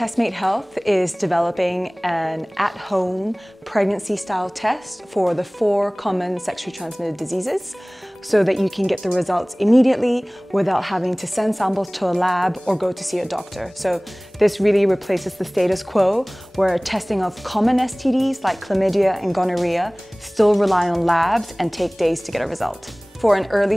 Testmate Health is developing an at-home pregnancy-style test for the four common sexually transmitted diseases so that you can get the results immediately without having to send samples to a lab or go to see a doctor. So this really replaces the status quo where testing of common STDs like chlamydia and gonorrhea still rely on labs and take days to get a result. For an early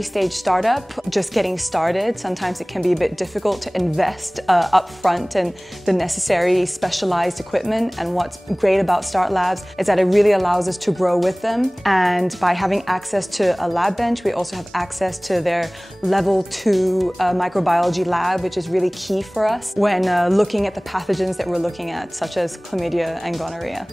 stage startup, just getting started, sometimes it can be a bit difficult to invest uh, upfront in the necessary specialized equipment. And what's great about StartLabs is that it really allows us to grow with them. And by having access to a lab bench, we also have access to their level two uh, microbiology lab, which is really key for us when uh, looking at the pathogens that we're looking at, such as chlamydia and gonorrhea.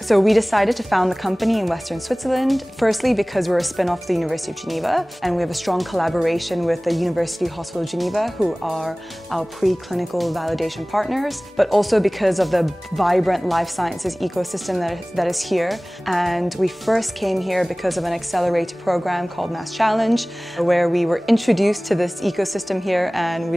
So we decided to found the company in Western Switzerland, firstly because we're a spin-off of the University of Geneva, and we have a strong collaboration with the University Hospital Geneva, who are our preclinical validation partners, but also because of the vibrant life sciences ecosystem that is, that is here. And we first came here because of an accelerator program called MassChallenge, where we were introduced to this ecosystem here and we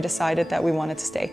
decided that we wanted to stay.